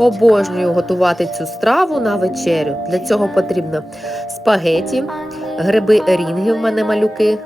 Обожнюю готувати цю страву на вечерю. Для цього потрібно спагеті, гриби рінги в мене малюки,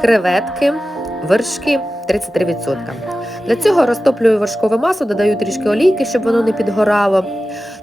креветки, вершки 33%. Для цього розтоплюю вершкове масло, додаю трішки олійки, щоб воно не підгорало.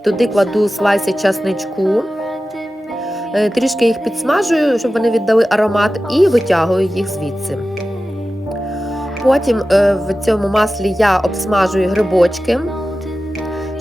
Туди кладу слайси часничку, е, трішки їх підсмажую, щоб вони віддали аромат, і витягую їх звідси. Потім е, в цьому маслі я обсмажую грибочки,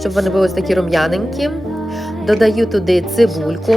щоб вони були такі рум'яненькі. Додаю туди цибульку.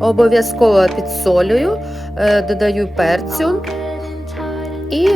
Обов'язково підсолюю, е, додаю перцю. І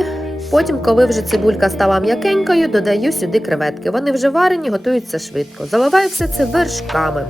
потім, коли вже цибулька стала м'якенькою, додаю сюди креветки. Вони вже варені, готуються швидко. Заливаю все це вершками.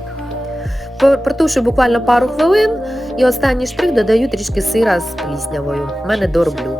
Протушую буквально пару хвилин і останній штрих додаю трішки сира з пліснявою. В мене дороблю.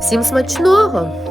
Всім смачного!